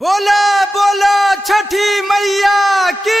बोला बोला छठी मैया की